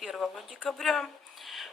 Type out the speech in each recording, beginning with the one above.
1 декабря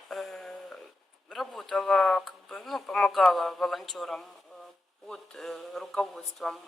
э, работала, как бы, ну, помогала волонтерам э, под э, руководством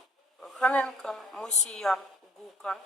Ханенко, Мусия, Гука,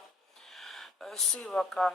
Сывака.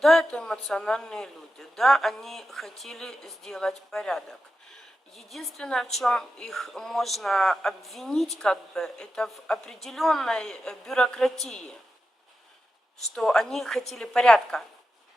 Да, это эмоциональные люди, да, они хотели сделать порядок. Единственное, в чем их можно обвинить, как бы, это в определенной бюрократии, что они хотели порядка.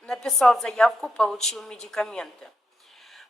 Написал заявку, получил медикаменты.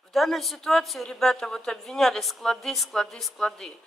В данной ситуации ребята вот обвиняли склады, склады, склады.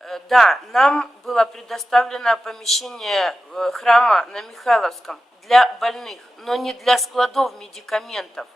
Э, Да, нам было предоставлено помещение э, храма на Михайловском для больных, но не для складов медикаментов.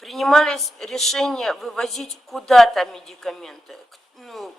Принимались решения вывозить куда-то медикаменты. Ну,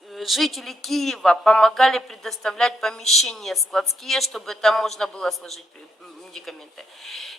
э, жители Киева помогали предоставлять помещения складские, чтобы там можно было сложить медикаменты.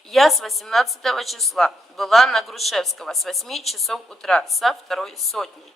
Я с 18 числа была на Грушевского с 8 часов утра со второй сотней.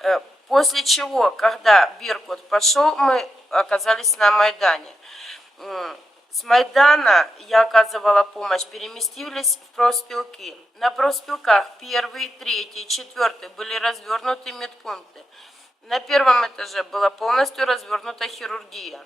Э, После чего, когда Беркут пошел, мы оказались на Майдане. С Майдана я оказывала помощь, переместились в профспилки. На профспилках первый, третий, четвертый были развернуты медпункты. На первом этаже была полностью развернута хирургия.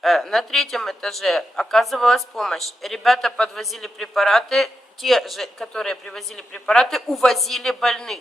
Э, На третьем этаже оказывалась помощь. Ребята подвозили препараты, те же, которые привозили препараты, увозили больных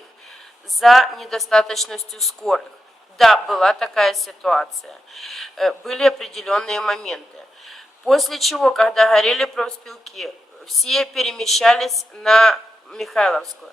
за недостаточностью скорых. Да, была такая ситуация. Э, Были определенные моменты. После чего, когда горели профспилки, все перемещались на Михайловскую.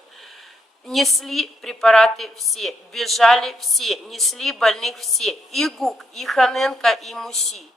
Несли препараты все, бежали все, несли больных все. И ГУК, и Ханенко, и МУСИ.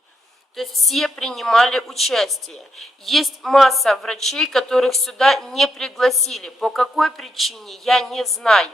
То есть все принимали участие. Есть масса врачей, которых сюда не пригласили. По какой причине, я не знаю.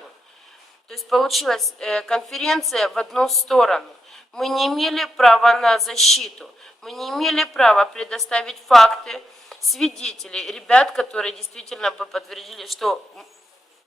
То есть получилась э, конференция в одну сторону. Мы не имели права на защиту. Мы не имели права предоставить факты, свидетелей, ребят, которые действительно бы подтвердили, что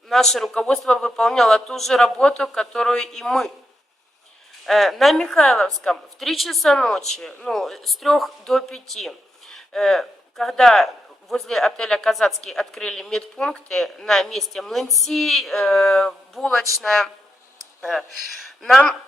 наше руководство выполняло ту же работу, которую и мы. Э, На Михайловском в 3 часа ночи, ну, с 3 до 5, э, когда возле отеля «Казацкий» открыли медпункты на месте Млынси, э, булочная, нам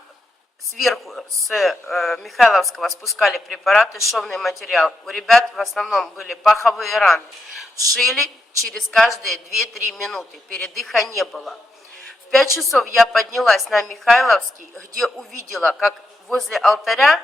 сверху с Михайловского спускали препараты, шовный материал. У ребят в основном были паховые раны. Шили через каждые 2-3 минуты, передыха не было. 5 часов я поднялась на Михайловский, где увидела, как возле алтаря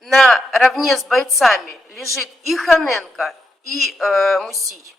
наравне с бойцами лежит и Ханенко, и э, Мусий.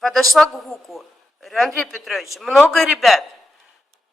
Подошла к Гуку. Говорю, Андрей Петрович, много ребят.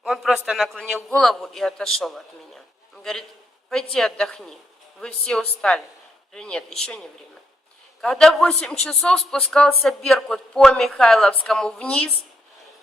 Он просто наклонил голову и отошел от меня. Он говорит, пойди отдохни, вы все устали. Я говорю, нет, еще не время. Когда в 8 часов спускался Беркут по Михайловскому вниз,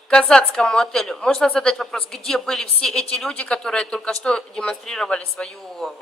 казацкому отелю, можно задать вопрос, где были все эти люди, которые только что демонстрировали свою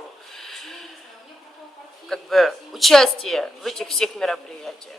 как бы, участие в этих всех мероприятиях.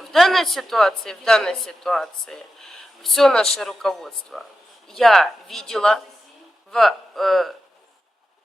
В данной ситуации, в данной ситуации, все наше руководство. Я видела в, э,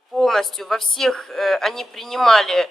полностью во всех, э, они принимали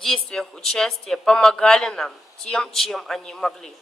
действиях участие, помогали нам тем, чем они могли,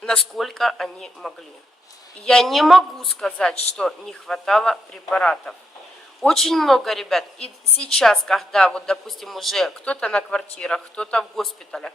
насколько они могли. Я не могу сказать, что не хватало препаратов. Очень много ребят. И сейчас, когда, вот, допустим, уже кто-то на квартирах, кто-то в госпиталях,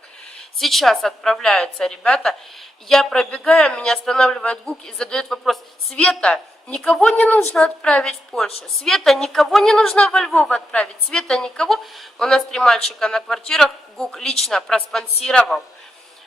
сейчас отправляются ребята, я пробегаю, меня останавливает ГУК и задает вопрос, Света, никого не нужно отправить в Польшу, Света, никого не нужно во Львов отправить, Света, никого. У нас три мальчика на квартирах, ГУК лично проспонсировал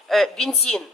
э, бензин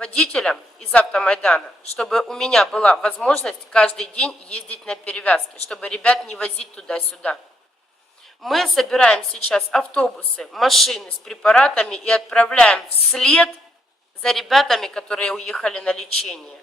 водителям из автомайдана, чтобы у меня была возможность каждый день ездить на перевязки, чтобы ребят не возить туда-сюда. Мы собираем сейчас автобусы, машины с препаратами и отправляем вслед за ребятами, которые уехали на лечение.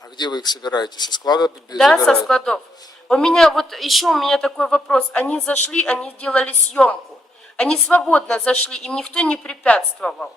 А где вы их собираете? Со склада Да, со забираете? складов. У меня вот еще у меня такой вопрос. Они зашли, они сделали съемку. Они свободно зашли, им никто не препятствовал.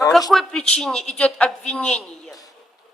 По а какой причине идет обвинение?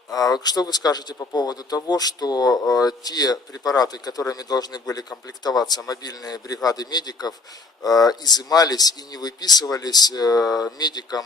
А Что вы скажете по поводу того, что э, те препараты, которыми должны были комплектоваться мобильные бригады медиков, э, изымались и не выписывались э, медикам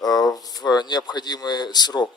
э, в необходимый срок,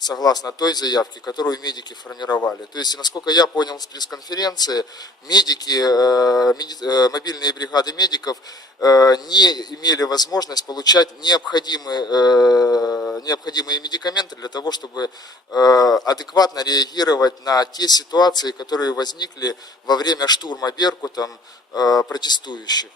согласно той заявке, которую медики формировали? То есть, насколько я понял с пресс-конференции, медики, э, э, мобильные бригады медиков э, не имели возможность получать необходимые, необходимые медикаменты для того, чтобы адекватно реагировать на те ситуации, которые возникли во время штурма Беркутом протестующих.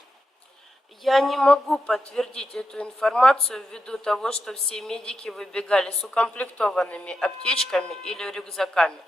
Я не могу подтвердить эту информацию ввиду того, что все медики выбегали с укомплектованными аптечками или рюкзаками.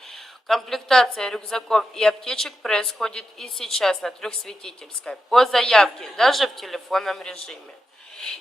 Комплектация рюкзаков и аптечек происходит и сейчас на трехсветительской, по заявке, даже в телефонном режиме.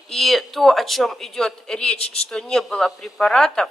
И то, о чем идет речь, что не было препаратов,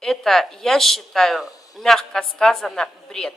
это, я считаю, мягко сказано, бред.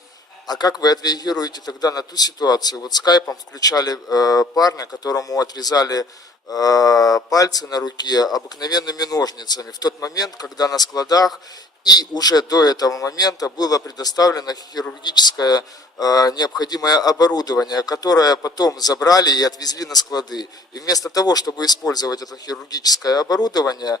А как вы отреагируете тогда на ту ситуацию? Вот скайпом включали э, парня, которому отрезали э, пальцы на руке обыкновенными ножницами в тот момент, когда на складах и уже до этого момента было предоставлено хирургическое э, необходимое оборудование, которое потом забрали и отвезли на склады. И вместо того, чтобы использовать это хирургическое оборудование,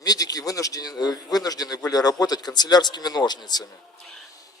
медики вынуждены, э, вынуждены были работать канцелярскими ножницами.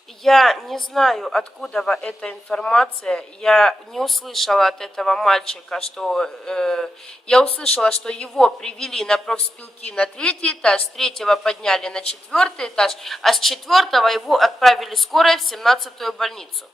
Я не знаю, откуда эта информация. Я не услышала от этого мальчика, что... э, я услышала, что его привели на профспилки на третий этаж, с третьего подняли на четвертый этаж, а с четвертого его отправили скорой в 17-ю больницу.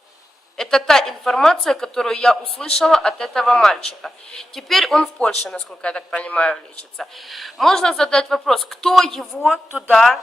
Это та информация, которую я услышала от этого мальчика. Теперь он в Польше, насколько я так понимаю, лечится. Можно задать вопрос, кто его туда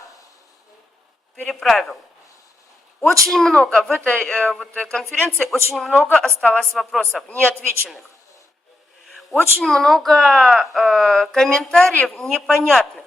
переправил? Очень много в этой э, вот, э, конференции очень много осталось вопросов неотвеченных. Очень много э, комментариев непонятных.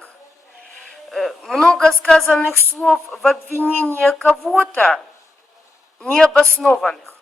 Э, много сказанных слов в обвинение кого-то необоснованных.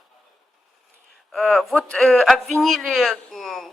Э, вот э, обвинили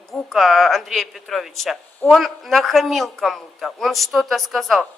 Гука Андрея Петровича. Он нахамил кому-то, он что-то сказал.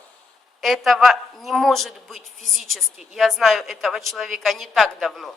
Этого не может быть физически. Я знаю этого человека не так давно.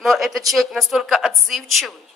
Но этот человек настолько отзывчивый,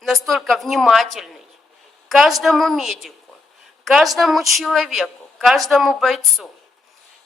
настолько внимательный каждому медику, каждому человеку, каждому бойцу.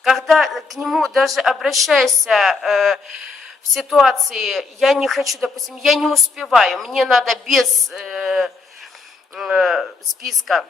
Когда к нему даже обращаешься э, в ситуации, я не хочу, допустим, я не успеваю, мне надо без э, э, списка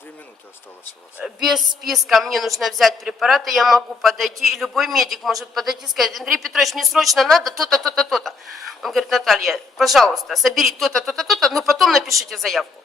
Две минуты осталось у вас. без списка мне нужно взять препараты, я могу подойти, и любой медик может подойти и сказать, Андрей Петрович, мне срочно надо то-то, то-то, то-то. Он говорит, Наталья, пожалуйста, собери то-то, то-то, то-то, но потом напишите заявку.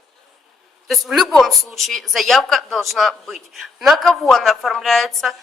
То есть в любом случае заявка должна быть. На кого она оформляется,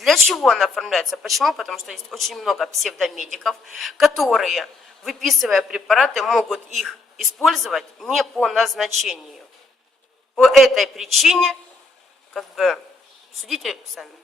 для чего она оформляется, почему? Потому что есть очень много псевдомедиков, которые, выписывая препараты, могут их использовать не по назначению. По этой причине, как бы, судите сами.